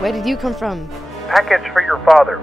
Where did you come from? Package for your father.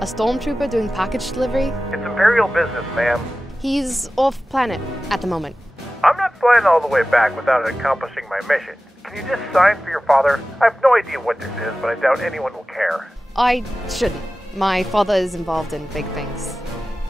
A stormtrooper doing package delivery? It's imperial business, ma'am. He's off planet at the moment. I'm not flying all the way back without accomplishing my mission. Can you just sign for your father? I have no idea what this is, but I doubt anyone will care. I shouldn't. My father is involved in big things.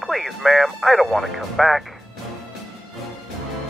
Please, ma'am, I don't want to come back.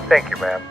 Thank you, ma'am.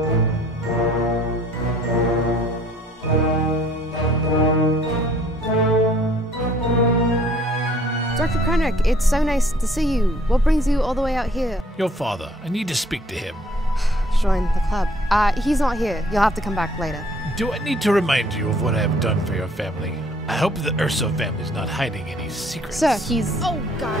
Dr. Krennic, it's so nice to see you. What brings you all the way out here? Your father. I need to speak to him. Join the club. Uh, he's not here. You'll have to come back later. Do I need to remind you of what I have done for your family? I hope the Erso family's not hiding any secrets. Sir, he's. Oh, God.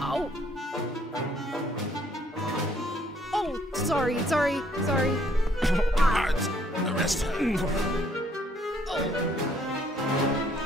Oh. Oh, sorry, sorry, sorry. Guards, arrest her. Oh.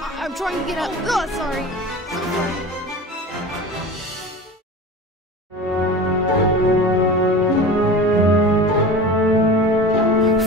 I- I'm trying to get up. Oh, sorry.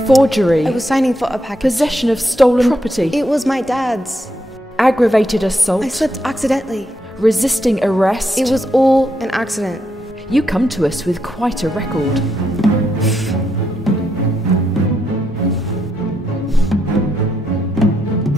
Forgery. I was signing for a package. Possession of stolen property. It was my dad's. aggravated assault. I slipped accidentally. resisting arrest. It was all an accident. you come to us with quite a record.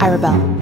I rebel.